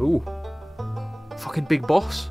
Ooh. Fucking big boss.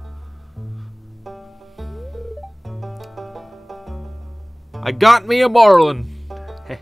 I got me a Marlin.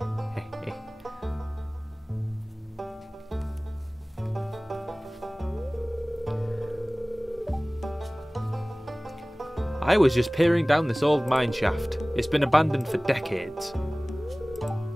I was just peering down this old mine shaft. It's been abandoned for decades.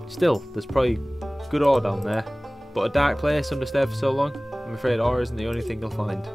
Still, there's probably good ore down there. But a dark place undisturbed for so long, I'm afraid ore isn't the only thing you'll find.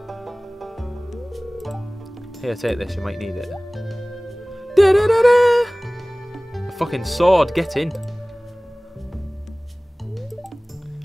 Here, take this, you might need it. Da -da -da a fucking sword, get in!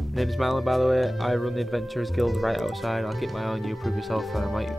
My name's Marlon, by the way. I run the Adventurers Guild right outside. I'll keep my eye on you, prove yourself, and I might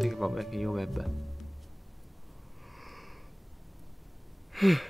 think about making you a member.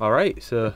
Alright, so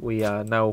we are now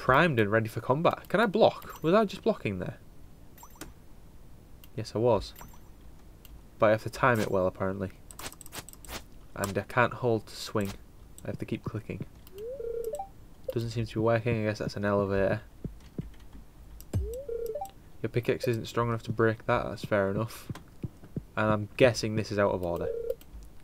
primed and ready for combat. Can I block? Was I just blocking there? Yes, I was. But I have to time it well, apparently. And I can't hold to swing. I have to keep clicking. Doesn't seem to be working. I guess that's an elevator. Your pickaxe isn't strong enough to break that. That's fair enough. And I'm guessing this is out of order.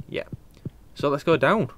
Yeah. So let's go down.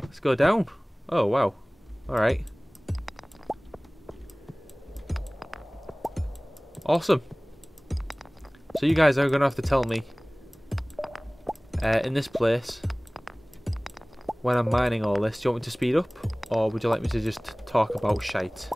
Let's go down. Oh, wow. Alright. Awesome. So you guys are going to have to tell me uh, in this place when I'm mining all this, do you want me to speed up or would you like me to just talk about shite?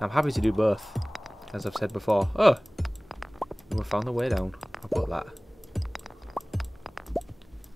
I'm happy to do both, as I've said before. Oh! We found the way down. I'll put that.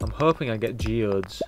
I'm hoping I get geodes.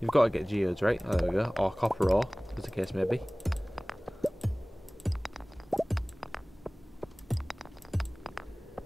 You've got to get geodes, right? There we go. Or copper ore, as the case may be.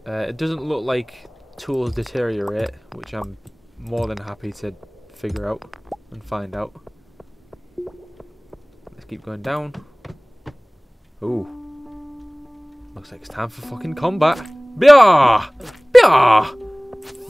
Uh, it doesn't look like tools deteriorate, which I'm more than happy to figure out and find out. Let's keep going down. Ooh. Looks like it's time for fucking combat. Bia! Bia!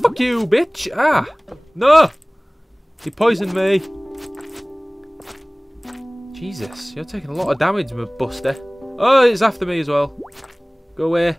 Fuck you, bitch! Ah! No! He poisoned me! Jesus, you're taking a lot of damage, my buster. Oh, it's after me as well. Go away.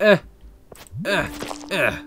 Eh. Eh. Eh.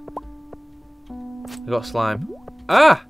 I got slime. Ah!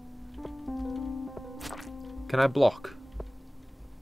Can I block?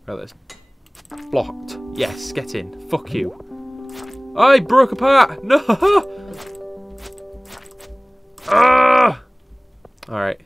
Right, let's... Blocked. Yes, get in. Fuck you. I broke apart! No! Ah! Alright.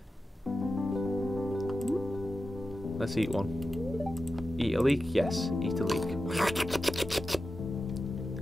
Let's eat one. Eat a leek? Yes, eat a leek.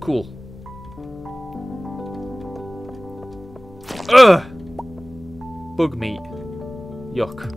Cool. Ugh! Bug meat. Yuck.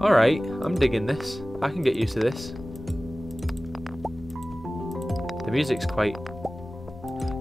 Alright, I'm digging this. I can get used to this. The music's quite...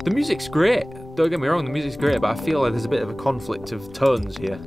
The music's great. Don't get me wrong, the music's great, but I feel like there's a bit of a conflict of tones here.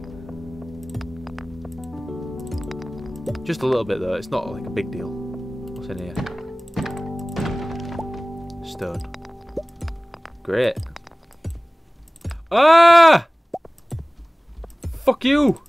Just a little bit though, it's not like a big deal. What's in here? Stone. Great. Ah! Fuck you!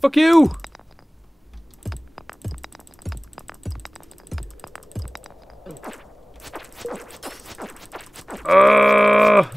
Fuck you! Uh!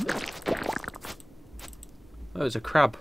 Oh, it's a crab.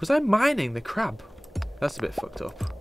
Was I mining the crab? That's a bit fucked up.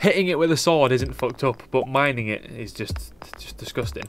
Hitting it with a sword isn't fucked up, but mining it is just just disgusting.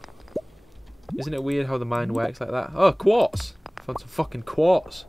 Isn't it weird how the mine works like that? Oh, quartz! found some fucking quartz.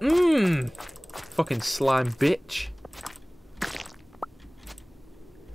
Mmm! Fucking slime bitch.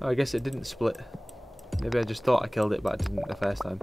Oh, I guess it didn't split. Maybe I just thought I killed it, but I didn't the first time.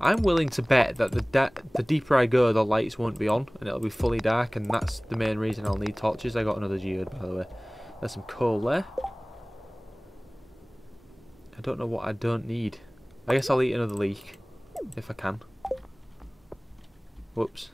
I'm willing to bet that the the deeper I go, the lights won't be on, and it'll be fully dark, and that's the main reason I'll need torches. I got another geode, by the way. There's some coal there. I don't know what I don't need. I guess I'll eat another leek, if I can. Whoops.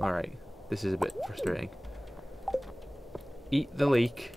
Alright, this is a bit frustrating. Eat the leek.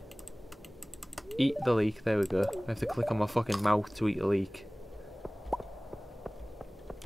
Eat the leek. There we go. I have to click on my fucking mouth to eat the leek.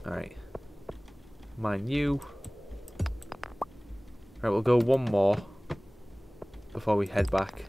Alright. Mine you. Right, we'll go one more before we head back.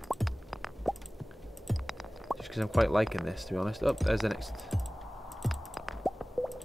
Just because I'm quite liking this, to be honest. Oh, there's the next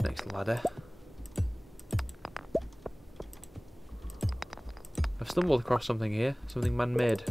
next ladder. I've stumbled across something here, something man-made.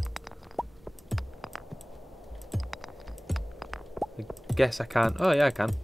I guess I can't. Oh yeah, I can.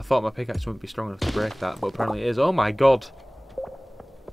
I thought my pickaxe wouldn't be strong enough to break that, but apparently it is. Oh my god!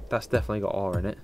That's definitely got ore in it.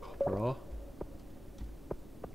Copper ore.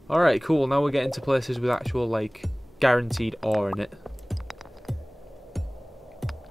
Alright, cool. Now we're getting to places with actual, like, guaranteed ore in it.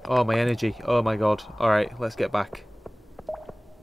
Oh, my energy. Oh my god. Alright, let's get back.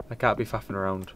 I can't be faffing around.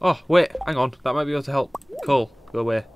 Oh, wait, hang on. That might be able to help. Cool, go away.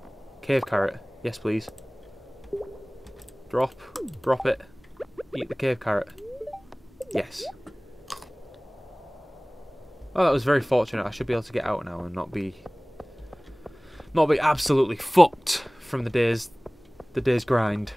Cave carrot. Yes, please. Drop. Drop it. Eat the cave carrot. Yes. Oh, that was very fortunate. I should be able to get out now and not be... Not be absolutely fucked from the day's... The day's grind.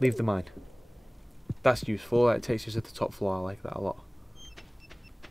Leave the mine. That's useful. It takes you to the top floor. I like that a lot.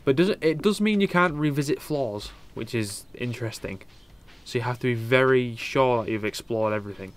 But does it, it does mean you can't revisit floors, which is interesting. So you have to be very sure that you've explored everything.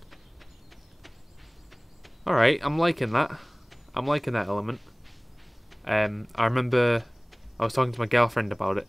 Alright, I'm liking that. I'm liking that element. Um, I remember I was talking to my girlfriend about it.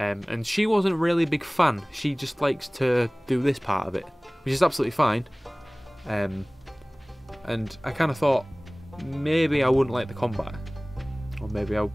Um, and she wasn't really a big fan. She just likes to do this part of it, which is absolutely fine. Um, and I kind of thought maybe I wouldn't like the combat, or maybe I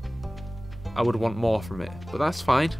I would want more from it. But that's fine.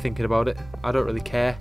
Thinking about it, I don't really care.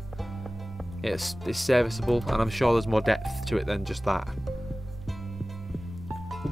It's it's serviceable, and I'm sure there's more depth to it than just that.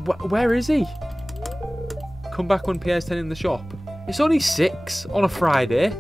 Wh where is he? Come back when Pierre's 10 in the shop. It's only 6 on a Friday.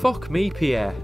Fuck me, Pierre.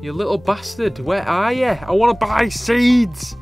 You little bastard. Where are you? I want to buy seeds.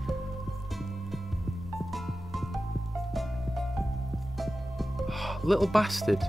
little bastard.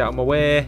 Get out of my way.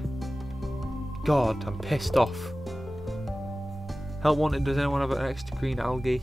God, I'm pissed off. Help wanted, does anyone have an extra green algae?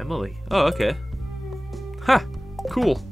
Emily. Oh, okay. Ha! Cool.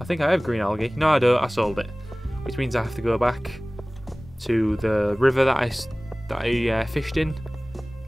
I think I have green algae. No, I don't. I sold it. Which means I have to go back to the river that I, that I uh, fished in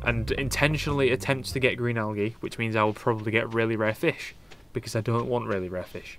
and intentionally attempt to get green algae, which means I will probably get really rare fish because I don't want really rare fish.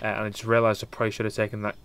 Uh, and I just realised I probably should have taken that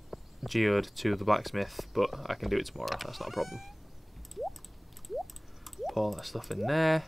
geode to the blacksmith, but I can do it tomorrow. That's not a problem. Put all that stuff in there.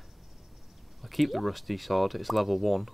I'll keep the rusty sword. It's level 1.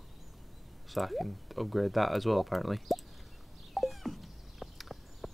So I can upgrade that as well, apparently.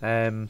Um.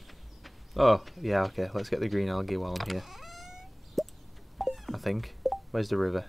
Oh, yeah, okay. Let's get the green algae while I'm here. I think. Where's the river?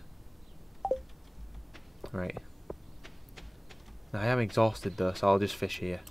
Right. Now, I am exhausted though, so I'll just fish here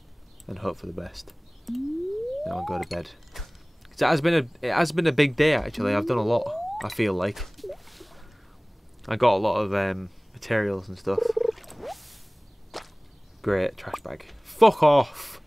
and hope for the best. Then I'll go to bed. It has been a it has been a big day actually. I've done a lot. I feel like I got a lot of um, materials and stuff. Great trash bag. Fuck off.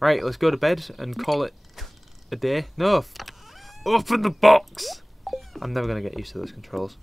Right, let's go to bed and call it a day. No, open the box. I'm never gonna get used to those controls.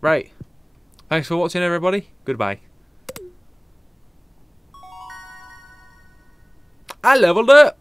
Right. Thanks for watching, everybody. Goodbye. I leveled up!